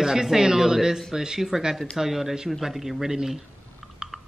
Yeah, she's saying all of lips. this, but she forgot to tell y'all that she was about to get rid of me.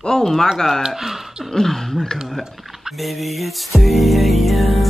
Oh my god. Oh my god. Maybe it's 3 a.m.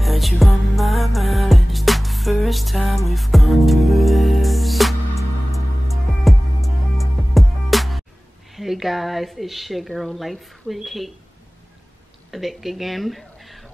Had you on my mind, and it's not the first time we've gone through this. Hey guys, it's your girl Life with Kate Vick again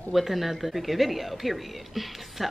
with another freaking video, period. So,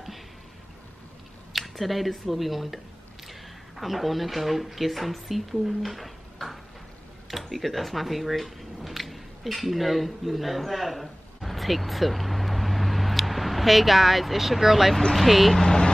today this is what we're going to do. I'm going to go get some seafood because that's my favorite. If you know, you know. Take two. Hey guys, it's your girl Life with Kate.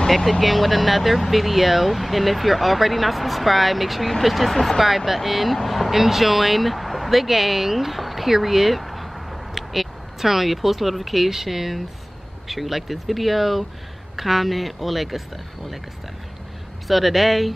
Back again with another video. And if you're already not subscribed, make sure you push the subscribe button and join the gang, period. And turn on your post notifications. Make sure you like this video, comment, all that good stuff, all that good stuff. So today,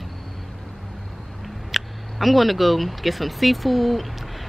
I'm going to go get some seafood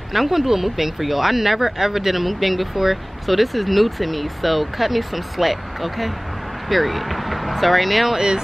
and I'm going to do a mukbang for y'all. I never ever did a mukbang before, so this is new to me. So cut me some slack, okay? Period. So right now is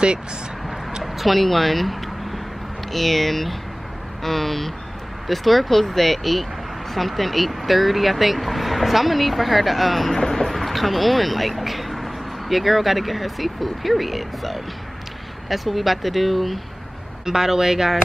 6:21, and um, the store closes at 8 something, 8:30, I think. So I'm gonna need for her to um come on, like your girl got to get her seafood. Period. So that's what we about to do. By the way, guys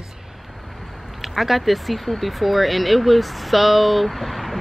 I got this seafood before and it was so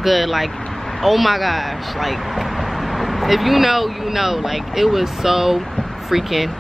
good. Like, oh my gosh. Like, if you know, you know. Like, it was so freaking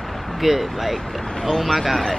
good. Like, oh my God.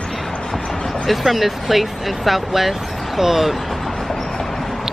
It's from this place in Southwest called,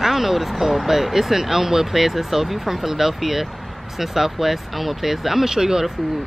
I don't know what it's called, but it's in Elmwood Plaza. So if you're from Philadelphia, it's in Southwest Elmwood Plaza. I'm gonna show you all the food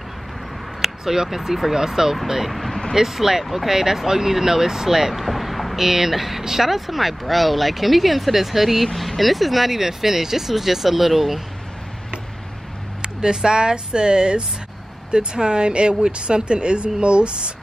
so y'all can see for yourself. But it's slapped, okay? That's all you need to know. It's slapped and shout out to my bro. Like can we get into this hoodie? And this is not even finished. This was just a little the size says the time at which something is most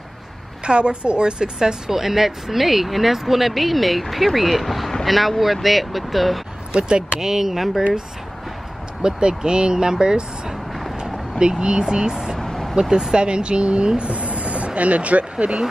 powerful or successful and that's me and that's gonna be me period. And i wore that with the with the gang members with the gang members the yeezys with the seven jeans and the drip hoodie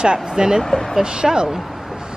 shop zenith for show.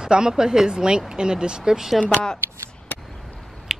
So i'm gonna put his link in the description box.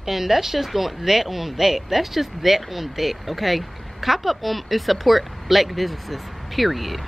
And that's just on that on that. That's just that on that okay? Cop up on and support black businesses period.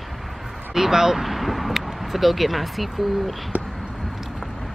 Leave out to go get my seafood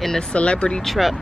in the celebrity truck.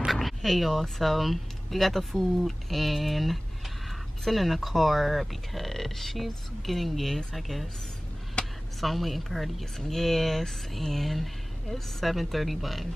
Hey y'all so we got the food and I'm sitting in the car because she's getting gas i guess so i'm waiting for her to get some gas and it's 7:31.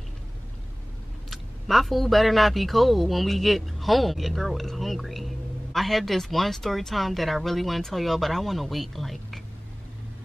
my food better not be cold when we get home. Your girl is hungry. I had this one story time that i really want to tell y'all but i want to wait like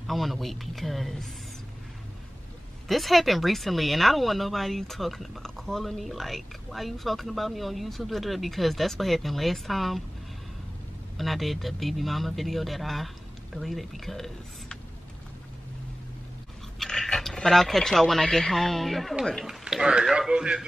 i want to wait because this happened recently and i don't want nobody talking about calling me like why you talking about me on youtube? Because that's what happened last time when i did the baby mama video that i deleted because but I'll catch y'all when I get home.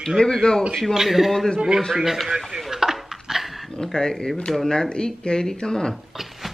Here we go. She want me to hold this bullshit up. Okay, here we go. Now eat, Katie. Come on.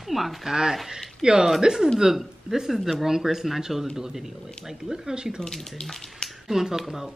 Oh my god. Yo, this is the this is the wrong person I chose to do a video with. Like, look how she talking to me. What you want to talk about?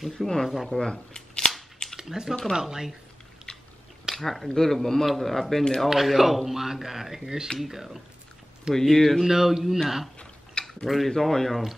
What you want to talk about? Let's talk about life. How good of a mother I've been to all oh y'all. Oh my god, here she go. For years. You know, you know. Raised all y'all.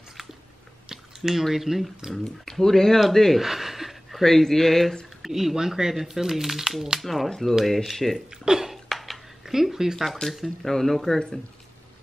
You didn't raise me. Mm. Who the hell did? Crazy ass. You eat one crab in Philly and you full. No, it's little ass shit. Can you please stop cursing? Oh, no cursing.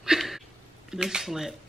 This slip.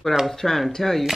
What I was trying to tell you,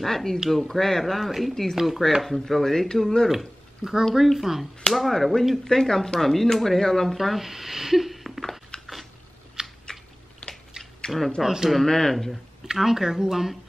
not these little crabs. I don't eat these little crabs from Philly. They too little. Girl, where you from? Florida. Where you think I'm from? You know where the hell I'm from? I'm gonna talk Listen, to the manager. I don't care who I'm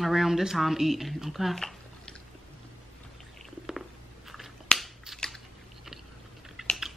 around. This how I'm eating. Okay.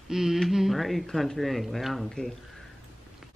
Mm-hmm. I eat country anyway. I don't care.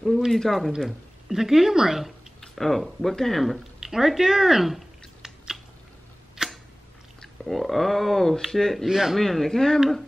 Who are you talking to? The camera. Oh, what camera? Right there. Oh, oh shit! You got me in the camera.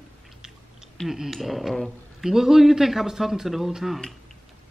Mm-mm. Uh oh. Well, who do you think I was talking to the whole time?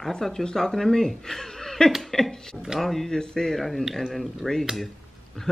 I thought you was talking to me. no, you just said I didn't and then raise you.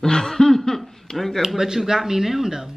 but you got me now though.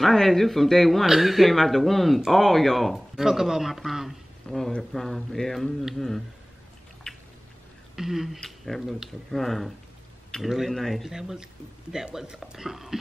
I had you from day one. When you came out the womb, all y'all. Talk about my prom. Oh, the prom. Yeah, mm-hmm. Mm-hmm. That was a prom. Really that, nice. That was that was a prom.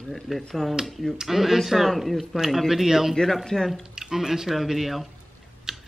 That, that song you what, what song you was playing? A get, video. Get, get, up ten. I'm gonna insert a video.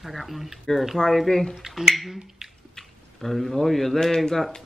I got one. Girl, Cardi B. Mm-hmm. And hold your leg up.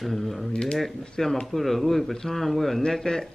And you had you see I'm gonna put a Louis Vuitton with a neck at.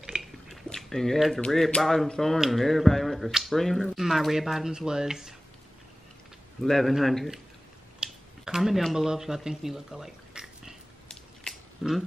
And you had the red bottoms on and everybody went to screaming. My red bottoms was 1100 Comment down below if y'all think we look alike. Hmm?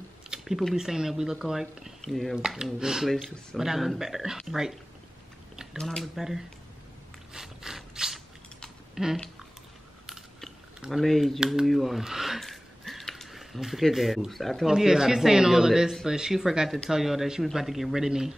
People be saying that we look alike. Yeah, in good places. Sometimes. But I look better, right? Don't I look better? Hmm. I made you who you are. Don't forget that. I told yeah, you. Yeah, she's saying all of lips. this, but she forgot to tell y'all that she was about to get rid of me.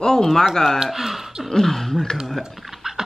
Oh my god. oh my god.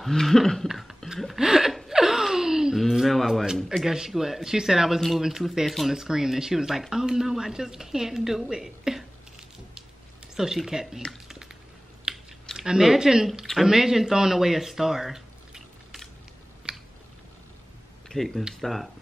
no, I wasn't. I guess she was. She said I was moving too fast on the screen, and she was like, "Oh no, I just can't do it." So she kept me. Imagine, Look, imagine throwing away a star. Katlin, stop.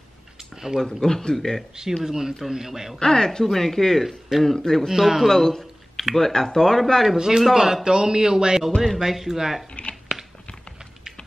I wasn't gonna do that. She was gonna throw me away. Okay. I had too many kids, and they were so no. close. But I thought about it. it was she was gonna throw me away. What advice you got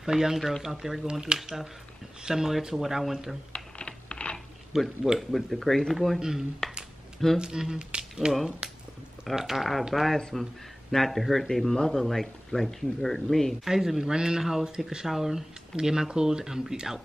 for young girls out there going through stuff similar to what I went through? With what? With the crazy boy? Mm-hmm. Hmm? Mm-hmm. Well, I, I, advise them not to hurt their mother like like you hurt me. I used to be running in the house, take a shower, get my clothes, and be out.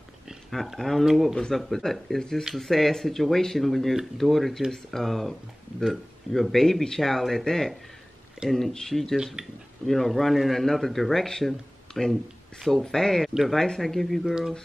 I, I don't know what was up with it. It's just a sad situation when your daughter just uh the your baby child at that and she just you know run in another direction and so fast. The advice i give you girls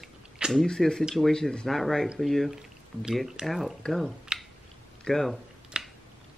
when you see a situation that's not right for you get out. Go. Go.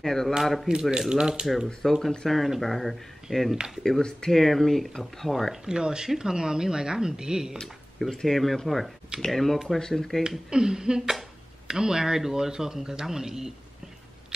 Had a lot of people that loved her was so concerned about her and it was tearing me apart. Yo she talking about me like i'm dead it was tearing me apart you got any more questions Katlin? i'm letting her do all the talking because i want to eat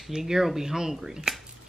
your girl be hungry.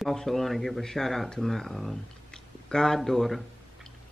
Also want to give a shout out to my um, goddaughter,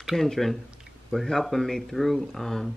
Kendrin, for helping me through um,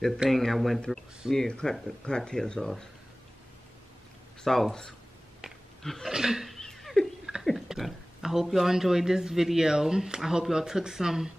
the thing I went through. Yeah, cut the cocktail sauce. Sauce. I hope y'all enjoyed this video. I hope y'all took some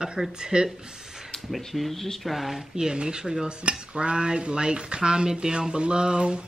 of her tips. Make sure you subscribe. Yeah, make sure y'all subscribe, like, comment down below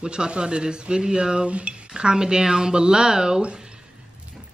what y'all thought of this video comment down below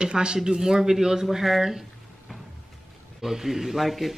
if I should do more videos with her. Well, if you like it,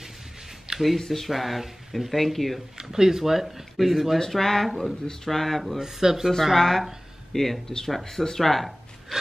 please subscribe and thank you. Please what? Please what? Subscribe or subscribe or subscribe. subscribe. Yeah, subscribe. Subscribe.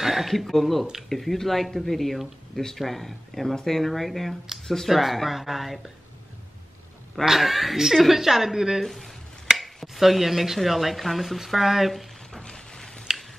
I, I keep going. Look, if you like the video, just subscribe. Am I saying it right now? Subscribe. Subscribe. Right. she too. was trying to do this. So yeah, make sure y'all like, comment, subscribe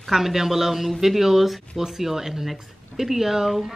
comment down below new videos we'll see y'all in the next video